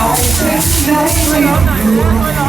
I think they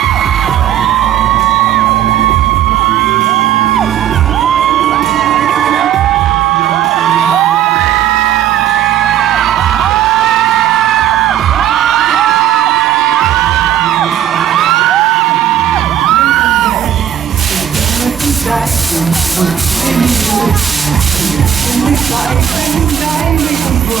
ไปไหนไม่ต้องกลั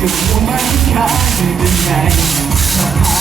จะกลัมันขาดยังไงมาพา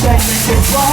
ใจเก็บไว้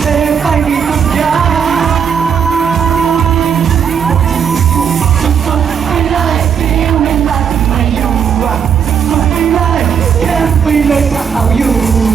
เล่ไปในทุกอย่างไม่ได้ฟิลไม่มาทำไมอยู่ไม่ได้แค่ไปเลยก็เอาอยู่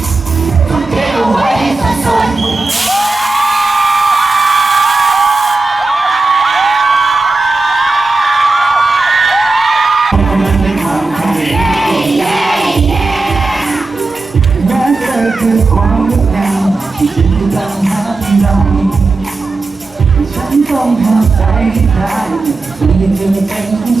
ได้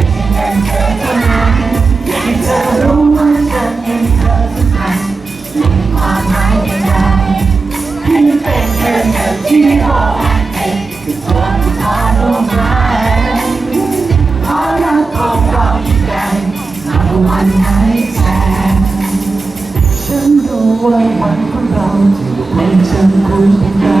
ไว้หานของเราที่ไม่จำคุณเป็นได้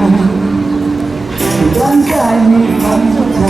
ร่างกายมีความเข้าใจ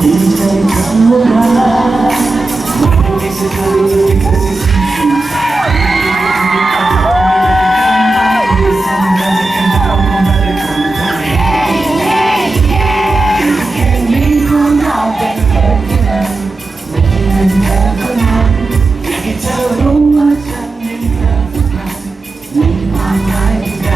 ที่ใจคำว่า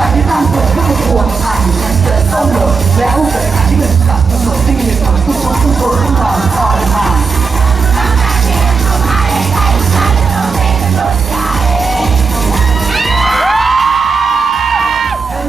ฝ่ที่ตั้งตัวเข้าขวดขันเกิดต้นหลดแล้วเกิดขันที่เป็นสัตว์ผสมที่มีสัตว์ทุกชนทุกคนทุกความต่อมา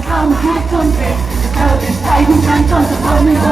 ทำให้จนเจ็บเธอเป็นใจของฉันจนจะทนไม่ไหว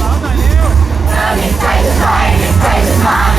ร้อหน่ใจหรืครเป็นใจหรือม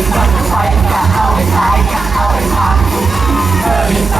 ไปทางไปอย่าเอาไปสายอย่าเอาไปทางเธอ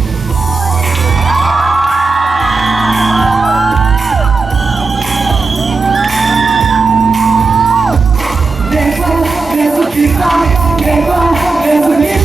Quem vai, quem vai, resumir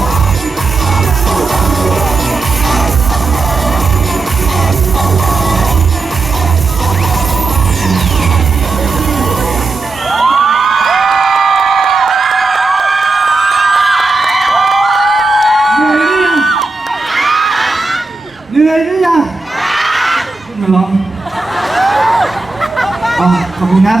ขอบคุณครับ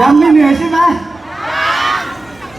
ยังไม่เหนื่อยใช่ไหม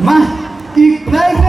มา อีกเพลง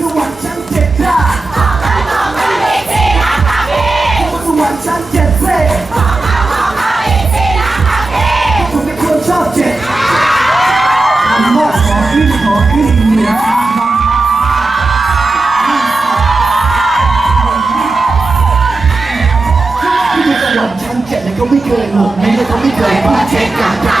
ก็ไม่เคยหลบแม้แต่เขาไม่เคยพาเช็คกับตา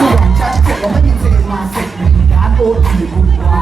สว่างชัดเจนเราไม่ยินเสียงมาเสร็จในด้านโอทีบุญวา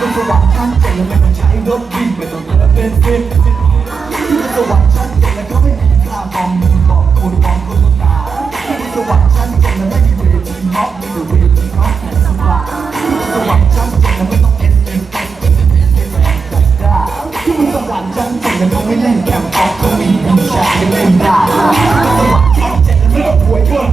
ที่สว่างชัดเจนเราไม่ต้งใช้รถวิ่ไม่ต้องเดิเป็นเส้นที่สว่างชัดเจนแล้วก็ไม่มีกล้ามองบอกคนมองคนตาที่สว่างชัดเจนเราไม่มีเวทีม็อบไม่มีเวที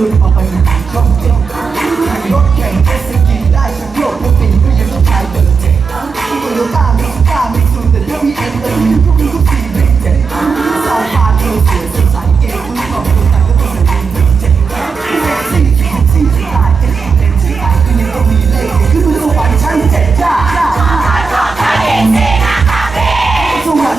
ดูต่อไปช่องเจ็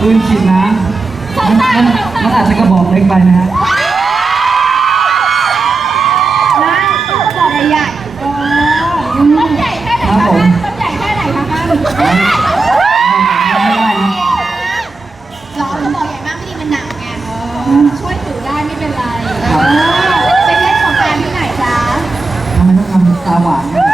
ปืนฉีดน้ำมันมันอาจจะกระบอกเล็กไปนะฮะ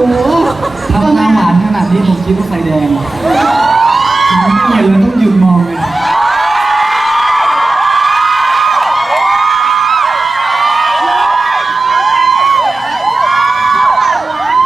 ต้องโอ้โหทำตาหวานขนาดนี้ผมคิดว่าไฟแดงผมไม่เห็นเลยต้องหยุดมองเลย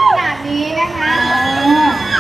ขนาดนี้นะคะ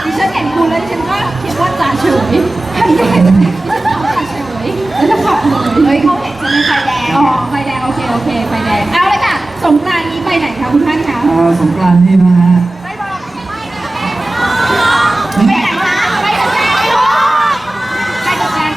ดิฉันเห็นคุณแล้วดิฉันก็คิดว่าจ่าเฉยให้เห็นดิฉันบอกจ่าเฉยแล้วจะขับเลยเฮ้ยเขาเห็นจะเป็นไฟแดงอ๋อไฟแดงโอเคโอเคไฟแดงเอาเลยค่ะสงกรานต์นี้ไปไหนคะคุณท่านคะ เอ่อสงกรานต์นี่นะฮะ ไปบอกไปไหนคะไปกับแฟนไปกับแฟน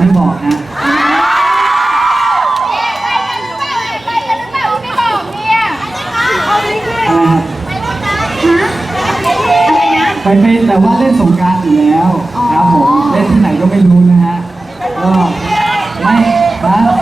ไม่บอกนะ ไปกันหรือเปล่าไปกันหรือเปล่าไม่บอกเนี่ยเอาเลยค่ะ อะไรครับ ฮะ อะไรนะไปไปแต่ว่าเล่นสงกรารอยู่แล้วครับผมเล่นที่ไหนก็ไม่รู้นะฮะก็ไม่ครับ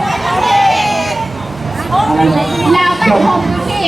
อะไรแล้วแต่ผมดูสิ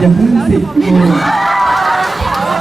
อย่าเพึ่งสิเออ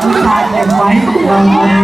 ผู้ชายเก็บไว้เราเอา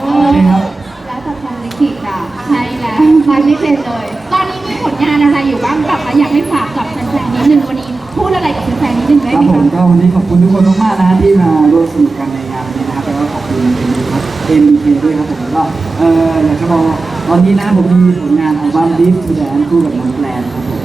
โอเคครับแล้วแต่ความลิขิตค่ะใช่แล้วไปไม่เป็นเลย ตอนนี้มีผลงานอะไรอยู่บ้างแบบว่าอยากให้ฝากกับแฟนๆนิดนึงวันนี้ พูดอะไรกับแฟนๆนิดนึงได้คไหรัมบผมคะก็วันนี้ขอบคุณทุกคนมากๆนะฮะที่มาร่วมสนุกกันในงานวันนี้นะครับแล้วก็ขอบคุณเอ็มครับเอ็มเคด้วยครับผมแล้วก็เอ่ออยากจะบอกตอนนี้นะผมมีผลงานอัลบั้ม Deep to Dance คู่กับน้องแกลนครับผม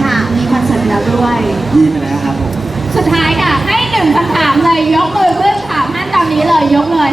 ค่ะ มีคอนเสิร์ตแล้วด้วยยีไปแล้วครับผมสุดท้ายค่ะ ให้หนึ่งคำถามเลย ยกมือขึ้นถามท่านตอนนี้เลย ยกเลย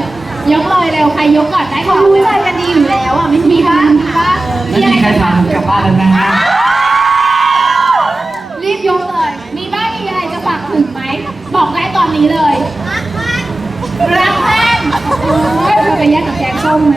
ยกเลยเร็ว ใครยกก่อนได้ก่อนรู้ใจกันดีอยู่แล้วอะ ไม่มีบ้างค่ะไม่มีใครถามผมกลับบ้านแล้วนะฮะรีบยกเลย ตอนนี้เลยรักแม่นโอ้ยเธอไปแยกกับแกงส้มไหม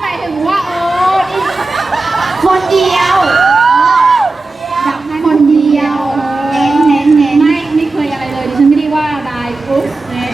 หมายถึงว่าเออนี่คนเดียวรักแม่นคนเดียวเน้นเน้นเน้นไม่ไม่เคยอะไรเลยดิฉันไม่ได้ว่าอะไรอุ๊บเนี่ย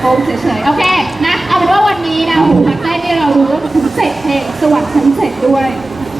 โอ้เฉยๆ โอเค นะ เอาเป็นว่าวันนี้นะหูพักได้ที่เรารู้ว่าถึงเสร็จเพลง สวัสดิ์ฉันเสร็จด้วย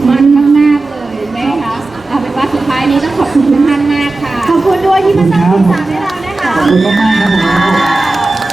มันมากๆเลยนะคะเอาเป็นว่าสุดท้ายนี้ต้องขอบคุณทุกท่านมากค่ะ ขอบคุณด้วยที่มาสร้างสีสันให้เรานะคะขอบคุณมากๆครับผม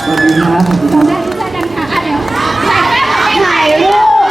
สวัสดีครับสวัสดีคเรารับได้ที่เจอกันค่ะอะเดี๋ยวถ่ายแป๊บถ่ายรูป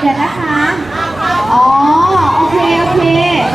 เดี๋ยวนะคะ อ๋อ โอเค โอเค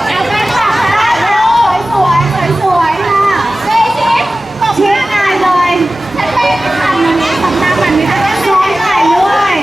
เอาแป๊บค่ะถ่ายรูปสวยสวยสวยๆค่ะเซ่ชิปตบหน้างานเลย ฉันไม่ได้ทันวันนี้ทำหน้ามันไม่ได้ซ้อนถ่ายด้วย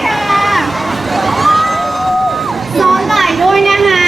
ซ้อนถ่ายด้วยนะคะ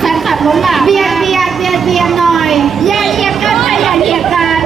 แฟนคลับล้นหลามเบียดเบียดเบียดเบียดหน่อย อย่าเหยียบกันค่ะอย่าเหยียบกัน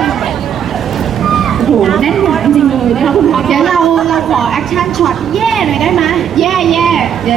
โอ้โหแน่นหนาจริงๆเลยนะคะคุณพ่อ เดี๋ยวเราเราขอแอคชั่นช็อตแย่หน่อยได้ไหมแย่แย่เดี๋ยว